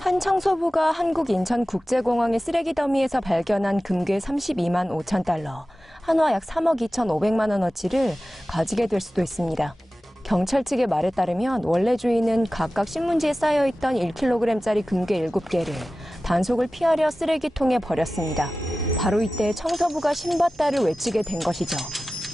한 청소부가 한국 인천국제공항의 쓰레기 더미에서 발견한 금괴 32만 5천 달러, 한화 약 3억 2,500만 원어치를 가지게 될 수도 있습니다. 경찰 측의 말에 따르면 원래 주인은 각각 신문지에 쌓여있던 1kg짜리 금괴 7개를 단속을 피하려 쓰레기통에 버렸습니다. 바로 이때 청소부가 신봤다를 외치게 된 것이죠.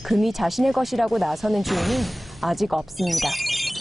금이 자신의 것이라고 나서는 주인은 아직 없습니다.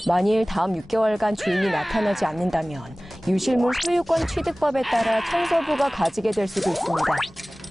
만일 다음 6개월간 주인이 나타나지 않는다면 유실물 소유권 취득법에 따라 청소부가 가지게 될 수도 있습니다.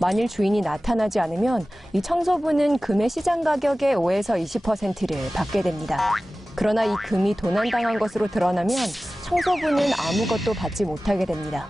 만일 주인이 나타나지 않으면 이 청소부는 금의 시장 가격의 5에서 20%를 받게 됩니다. 그러나 이 금이 도난당한 것으로 드러나면 청소부는 아무것도 받지 못하게 됩니다.